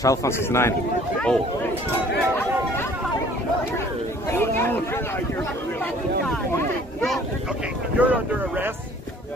Child phone 69. Oh. Okay, you're under arrest.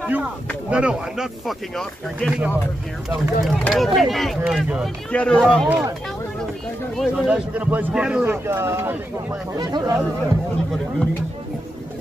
You, no, no, I'm not fucking off. You're getting off of here. Okay, Very get her up. So next we're gonna play some more Get her music. Uh, I think we're playing music. Uh, music for the goodies.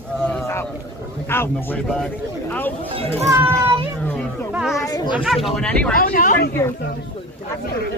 Out. Out. On the way back. Out. I'm not going anywhere. Oh, no. That's her.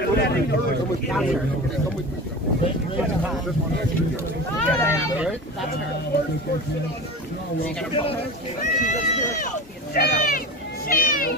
Shame! Shame!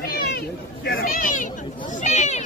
Shame! Shame! Shame!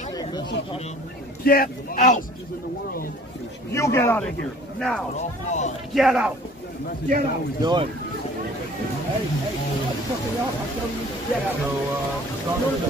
Get out. You get out of here now. Get out. Get out. Doing. So, uh,